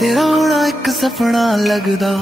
ਤੇਰਾ ਹੋਣਾ ਇੱਕ ਸੁਪਨਾ ਲੱਗਦਾ,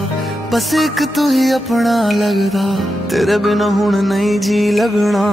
ਬਸ ਇੱਕ ਤੂੰ ਹੀ ਆਪਣਾ ਲੱਗਦਾ। ਤੇਰੇ ਬਿਨਾ ਹੁਣ ਨਹੀਂ ਜੀ ਲੱਗਣਾ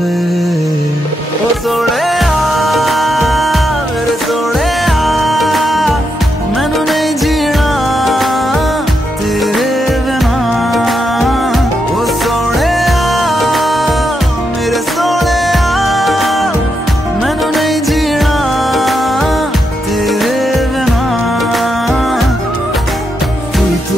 ਵੇ। ਉਹ ਸੋਹਣਿਆ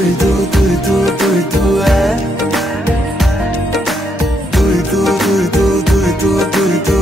তুই তু তুই তু তুই তু তুই তু তুই তু তুই তু তুই তু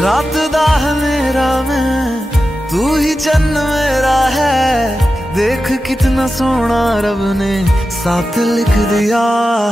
रात दा हनेरा में, तू ही चन्न मेरा है। देख कितना सोना रब ने साथ लिख दिया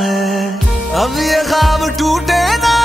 है। अब ये ख्वाब टूटे ना,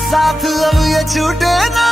साथ अब ये छूटे ना।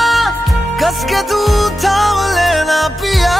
कस के तू थाम लेना पिया।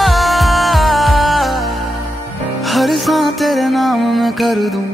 हर सांस तेरे नाम में कर दूँ,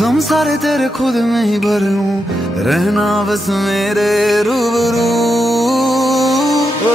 गम सारे तेरे खुद में ही भर लूँ। रहना बस मेरे रूबरू।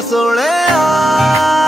ਸੋਹਣਿਆ